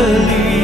这里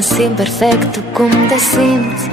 mă simt perfect, tu cum te simți?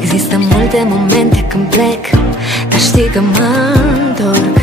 Există multe momente când plec Dar știi că mă întorc.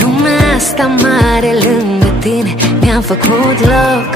Lumea asta mare lângă tine Mi-am făcut loc.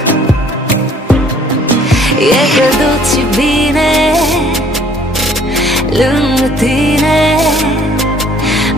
E căldut și bine Lângă tine.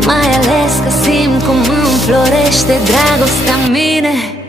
Mai ales că simt cum înflorește dragostea în mine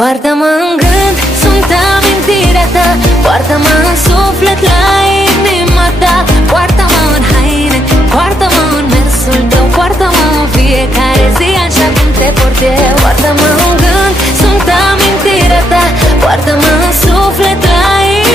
Poartă-mă în gând, sunt amintirea ta. Poartă-mă în suflet la inima ta. Poartă-mă în haine, poartă-mă în mersul tău. Poartă-mă în fiecare zi așa cum te port eu. Poartă-mă în gând, sunt amintirea ta. Poartă-mă în suflet la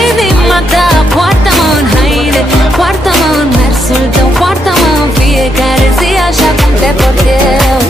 inima ta. Poartă-mă în haine, poartă-mă în mersul tău. Poartă-mă în fiecare zi așa cum te port eu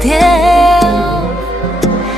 te port eu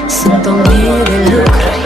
Sunt o mie de lucruri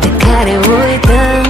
De care uităm.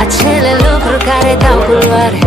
Acele lucruri care dau culoare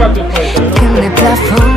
Când ne plafonăm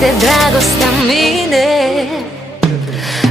înflorește dragostea în mine.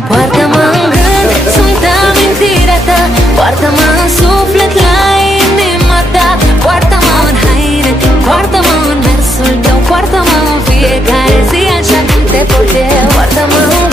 Poartă-mă în gând, sunt amintirea ta. Poartă-mă în suflet la inima ta. Poartă-mă în haine, poartă-mă în mersul tău. Poartă-mă în fiecare zi așa cum te port eu Poartă-mă în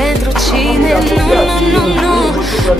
pentru cine Nu, nu, nu, nu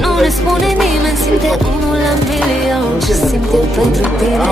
Nu ne spune nimeni Simte unul la milion Ce simt eu pentru tine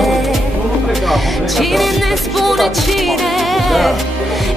Cine ne spune cine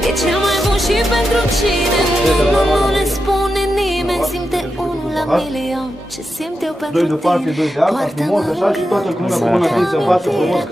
E cel mai bun și pentru cine Nu, nu, nu ne spune nimeni Simte unul la milion Ce simt eu pentru Doi de tine parte, doi de alta, frumos, așa și toată cu mâna cu mâna tinsă în față, frumos.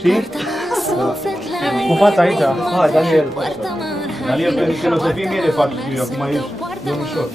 Știi? Cu fața aici. Hai, Daniel. Daniel, pentru că o să fii mie de fapt, eu acum ești domnișor.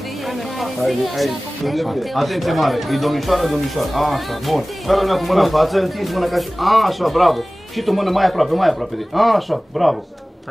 Atenție mare, e domnișoară, domnișoară. Așa, bun. Care mea cu mâna în față, întins mâna ca și... Așa, bravo. Și tu mână mai aproape, mai aproape de... Așa, bravo.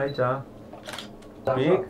Aici. Pic.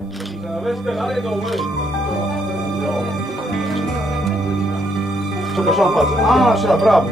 Tot așa în față. Așa, bravo.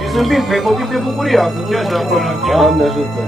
Și zâmbim, că e motiv de bucurie astăzi. Ce așa acolo? Doamne ajută.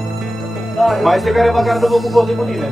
Mai este careva care dă vă cu poze cu tine.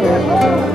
Bine?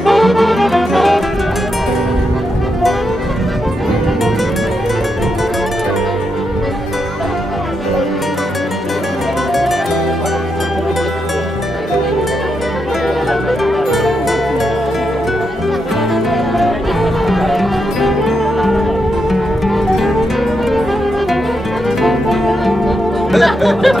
Prea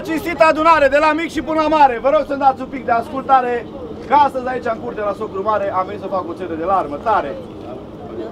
cinstită adunare, de la mic și până la mare. Vă rog să-mi dați un pic de ascultare, că astăzi aici în curte la Socru Mare am venit să fac o țetă de larmă, tare.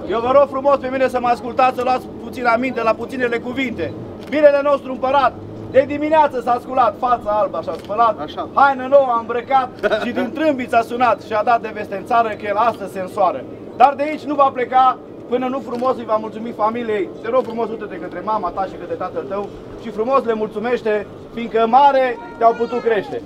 Eu vă rog frumos pe mine să mă ascultați, să luați puțin aminte la puținele cuvinte. Binele nostru împărat, de dimineață s-a sculat, fața albă și-a spălat, Așa. haină nouă a îmbrăcat și din trâmbiți a sunat și a dat de veste în țară că el astăzi se însoară. Dar de aici nu va pleca până nu frumos îi va mulțumi familiei. Te rog frumos, uite-te către mama ta și către tatăl tău și frumos le mulțumește, fiindcă mare te-au putut crește.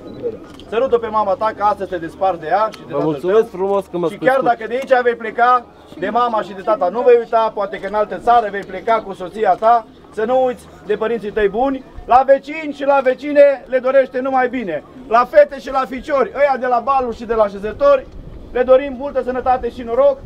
Sărută pe mama ta că astăzi te despart de ea și de Vă tatăl mulțumesc tău. frumos că mă Și chiar dacă de aici vei pleca, de mama și de tata nu vei uita, poate că în altă țară vei pleca cu soția ta, să nu uiți de părinții tăi buni, la vecini și la vecine le dorește numai bine, la fete și la ficiori, ăia de la baluri și de la șezători, le dorim multă sănătate și noroc,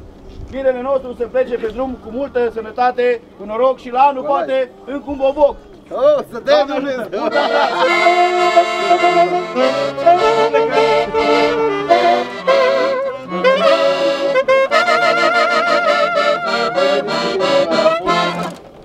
binele nostru să plece pe drum cu multă sănătate, cu noroc și la anul poate încă un boboc. Oh, să dea Doamne Dumnezeu! ajută!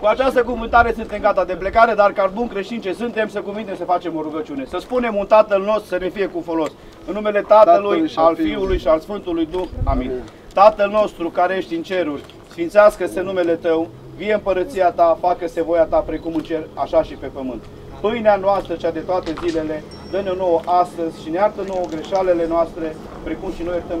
Cu această cuvântare suntem gata de plecare, dar ca bun creștini ce suntem, să cuvinte să facem o rugăciune. Să spunem un Tatăl nostru să ne fie cu folos. În numele Tatălui, Tatălui și al al Fiului. Fiului și al Sfântului Duh. Amin. Tatăl nostru care ești în ceruri, sfințească-se numele Tău, vie împărăția Ta, facă-se voia Ta precum în cer, așa și pe pământ. Pâinea noastră, cea de toate zilele, dă-ne nouă astăzi și ne iartă nouă greșalele noastre, precum și noi iertăm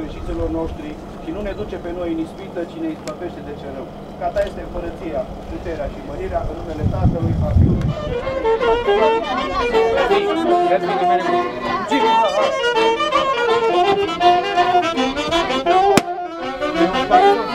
greșiților noștri și nu ne duce pe noi în ispită, ci ne izbăvește de cel rău. Ca ta este împărăția, puterea și mărirea în numele Tatălui, a Fiului și al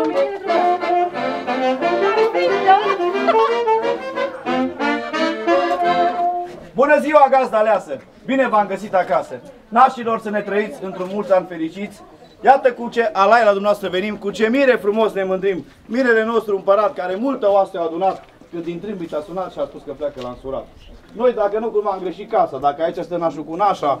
ziua, gazda aleasă! Bine v-am găsit acasă! Nașilor să ne trăiți într-un mulți ani fericiți! Iată cu ce alai la dumneavoastră venim, cu ce mire frumos ne mândrim. Mirele nostru împărat, care multă oaste a adunat, când din Trâmbiț a sunat și a spus că pleacă la însurat. Noi, dacă nu cumva am greșit casa, dacă aici stă nașul cu nașa,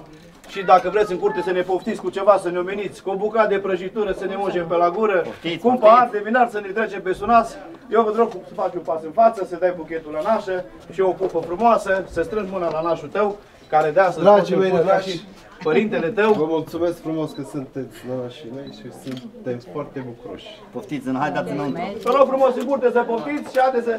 și dacă vreți în curte să ne poftiți cu ceva, să ne omeniți, cu o bucată de prăjitură să ne mungem pe la gură, Poftiți, cu un poftiți. pahar de vinar să ne trecem pe sunați, eu vă rog să faci un pas în față, să dai buchetul la nașă și o pupă frumoasă, să strângi mâna la nașul tău, care de astăzi Dragii poate mei fi ca nași, și părintele tău. Vă mulțumesc frumos că sunteți nănașii mei și suntem foarte bucuroși. Poftiți, în, haideți înăuntru. Vă rog frumos în curte să poftiți și haideți să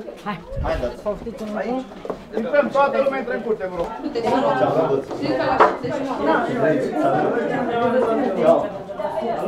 Haideți. intrăm, toată lumea intră în curte, vă rog.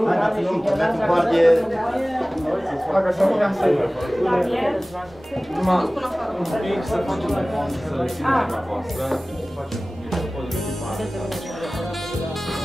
Haideți înăuntru, aveți un par de... Numai un pic să facem pe fond, să le ținem la voastră. Facem un pic,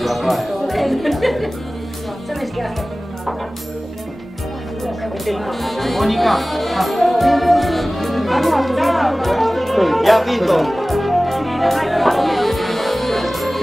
să pot de La baie. Monica, Ia vinto!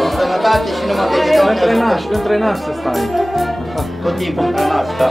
În sănătate și numai de Doamne între ajută. nași, între nași să stai. Tot timpul între nas, da.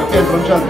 Okay, bruciato?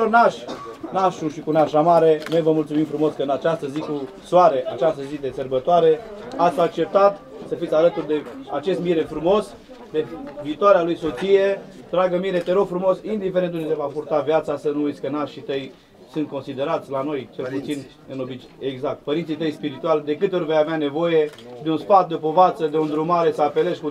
cinstiților nași, nașul și cu nașa mare, noi vă mulțumim frumos că în această zi cu soare, această zi de sărbătoare, ați acceptat să fiți alături de acest mire frumos, de viitoarea lui soție. Dragă mire, te rog frumos, indiferent unde se va purta viața, să nu uiți că nașii tăi sunt considerați la noi, cel puțin în obici- exact, părinții tăi spirituali, de câte ori vei avea nevoie de un sfat, de o povață, de o îndrumare, să apelești cu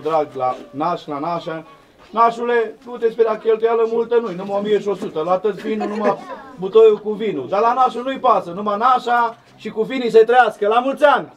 drag la naș, la nașă, Nașule, nu te speria cheltuială multă nu numai 1100, la tăți vinul numai butoiul cu vinul. Dar la nașul nu-i pasă, numai nașa și cu finii să trăiască. La mulți ani!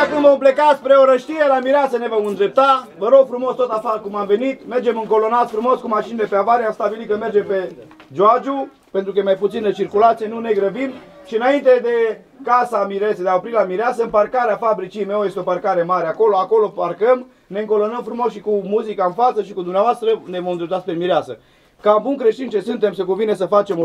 Și de aici când vom pleca spre o răștie, la mireasă ne vom îndrepta. Vă rog frumos tot afară cum am venit. Mergem încolonați frumos cu mașinile pe avarie. Am stabilit că mergem pe Joagiu, pentru că e mai puțină circulație, nu ne grăbim. Și înainte de casa mirease, de a opri la mireasă, în parcarea fabricii meu este o parcare mare acolo, acolo parcăm, ne încolonăm frumos și cu muzica în față și cu dumneavoastră ne vom îndrepta spre mireasă. Ca bun creștin ce suntem, se cuvine să facem o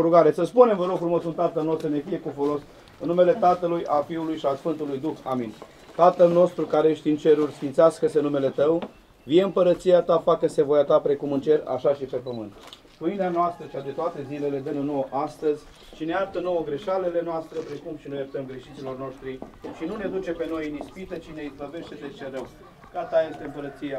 rugare, să spunem, vă rog frumos, un Tatăl nostru să ne fie cu folos În numele Tatălui, a Fiului și a Sfântului Duh. Amin. Tatăl nostru care ești în ceruri, sfințească-se numele Tău, vie împărăția Ta, facă-se voia Ta precum în cer, așa și pe pământ. Pâinea noastră, cea de toate zilele, dă-ne nouă astăzi și ne iartă nouă greșalele noastre, precum și noi iertăm greșiților noștri și nu ne duce pe noi în ispită, ci ne izbăvește de ce rău. Ca ta este împărăția,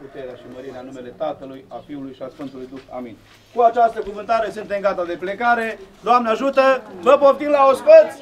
puterea și mărirea în numele Tatălui, a Fiului și a Sfântului Duh. Amin. Cu această cuvântare suntem gata de plecare. Doamne ajută! Vă poftim la ospăți!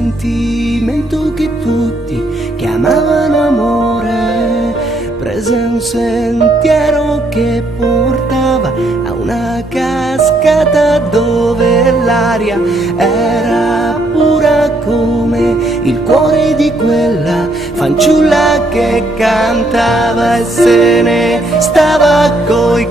Sentimento che tutti chiamavano amore. Prese un sentiero che portava a una cascata dove l'aria era pura come il cuore di quella fanciulla che cantava e se ne stava coi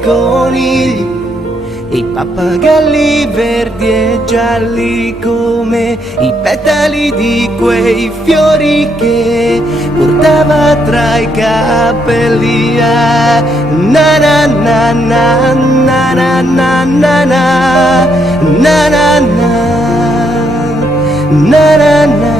conigli i pappagalli verdi e gialli come i petali di quei fiori che portava tra i capelli. Ah, Na na na na na na na na na na na na na na na na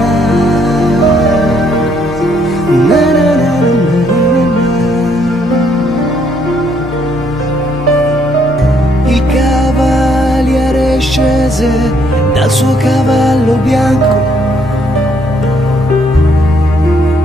scese dal suo cavallo bianco.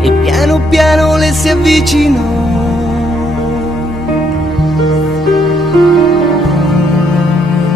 E piano piano le si avvicinò.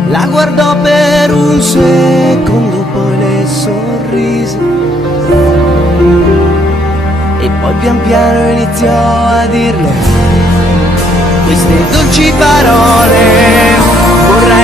La guardò per un secondo, poi le sorrise. E poi pian piano iniziò a dirle queste dolci parole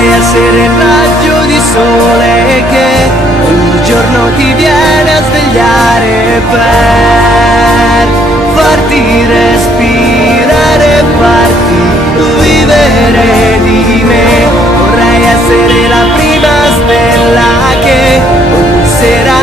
essere il raggio di sole che ogni giorno ti viene a svegliare per farti respirare, e farti vivere di me. Vorrei essere la prima stella che ogni sera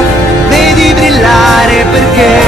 vedi brillare perché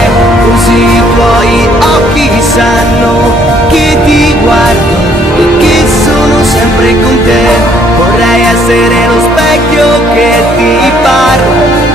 così i tuoi occhi sanno che ti guardo e che sono sempre con te essere lo specchio che ti parla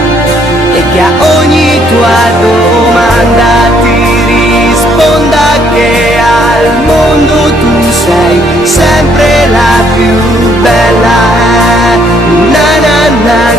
e che a ogni tua domanda ti risponda che al mondo tu sei sempre la più bella. Na, na, na,